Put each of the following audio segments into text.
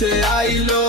দেশে আইলো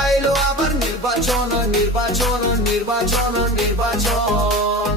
আইলো আবার নির্বাচন নির্বাচন নির্বাচন নির্বাচন।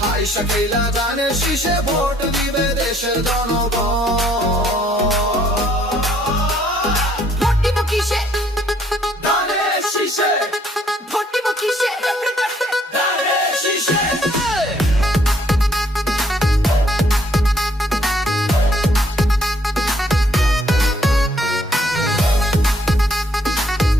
হাই শাকিলা গানের শীষে ভোট দিবে দেশের জনগণ।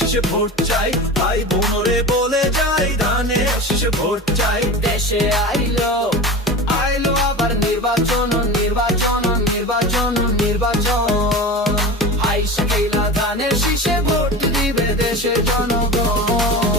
আশিসে ভোট চাই, ভাই বোনরে বলে যাই ধানে আশিসে ভোট চাই। দেশে আইলো আইলো আবার নির্বাচন নির্বাচন নির্বাচন নির্বাচন। আইসা খেলা ধানের শীষে ভোট দিবে দেশে জনগণ।